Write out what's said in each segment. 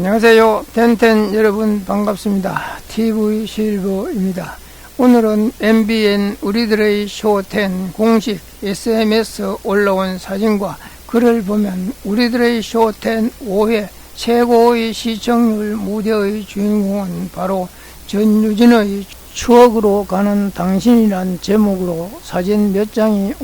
안녕하세요. 텐텐 여러분 반갑습니다. TV 실버입니다. 오늘은 MBN 우리들의 쇼10 공식 SMS 올라온 사진과 글을 보면 우리들의 쇼10 5회 최고의 시청률 무대의 주인공은 바로 전유진의 추억으로 가는 당신이란 제목으로 사진 몇 장이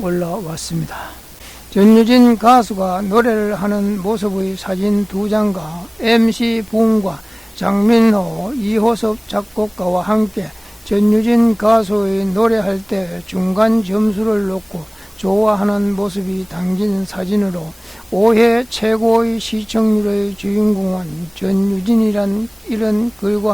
올라왔습니다. 전유진 가수가 노래를 하는 모습의 사진 두 장과 MC 부흥과 장민호, 이호섭 작곡가와 함께 전유진 가수의 노래할 때 중간 점수를 놓고 좋아하는 모습이 담긴 사진으로 올해 최고의 시청률의 주인공은 전유진이란 이런 글과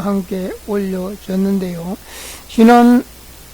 함께 올려졌는데요. 지난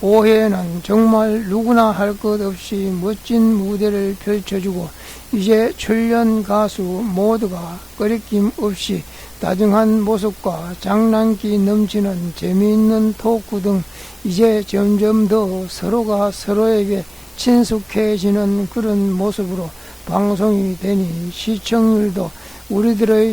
올해에는 정말 누구나 할 것 없이 멋진 무대를 펼쳐주고 이제 출연 가수 모두가 꺼리낌 없이 다정한 모습과 장난기 넘치는 재미있는 토크 등 이제 점점 더 서로가 서로에게 친숙해지는 그런 모습으로 방송이 되니 시청률도 우리들의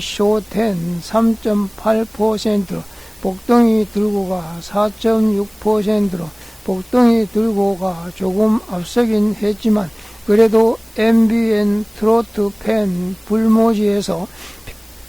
쇼10 3.8% 복덩이 들고가 4.6%로 복덩이 들고가 조금 앞서긴 했지만 그래도 MBN 트로트 팬 불모지에서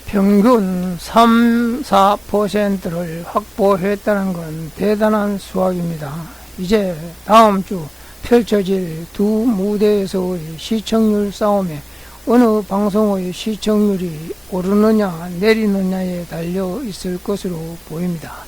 평균 3, 4%를 확보했다는 건 대단한 수확입니다. 이제 다음 주 펼쳐질 두 무대에서의 시청률 싸움에 어느 방송의 시청률이 오르느냐 내리느냐에 달려 있을 것으로 보입니다.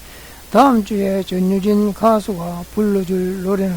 다음 주에 전유진 가수가 불러줄 노래는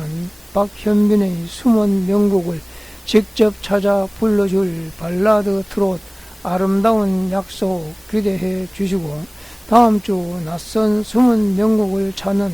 박현빈의 숨은 명곡을 직접 찾아 불러줄 발라드 트롯 아름다운 약속 기대해 주시고 다음 주 낯선 숨은 명곡을 찾는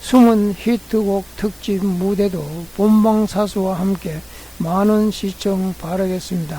숨은 히트곡 특집 무대도 본방사수와 함께 많은 시청 바라겠습니다.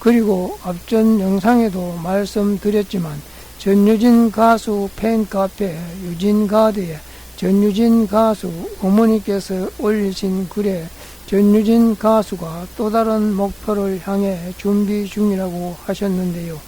그리고 앞전 영상에도 말씀드렸지만 전유진 가수 팬카페 유진가드에 전유진 가수 어머니께서 올리신 글에 전유진 가수가 또 다른 목표를 향해 준비 중이라고 하셨는데요.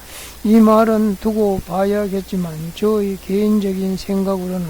이 말은 두고 봐야겠지만 저의 개인적인 생각으로는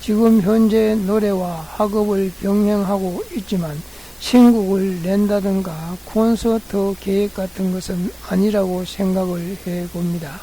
지금 현재 노래와 학업을 병행하고 있지만 신곡을 낸다든가 콘서트 계획 같은 것은 아니라고 생각을 해 봅니다.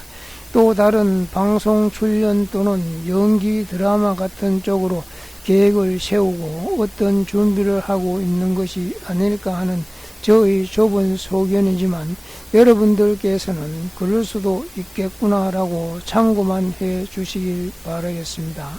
또 다른 방송 출연 또는 연기 드라마 같은 쪽으로 계획을 세우고 어떤 준비를 하고 있는 것이 아닐까 하는 저의 좁은 소견이지만 여러분들께서는 그럴 수도 있겠구나라고 참고만 해 주시길 바라겠습니다.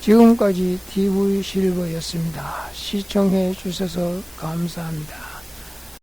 지금까지 TV 실버였습니다. 시청해 주셔서 감사합니다.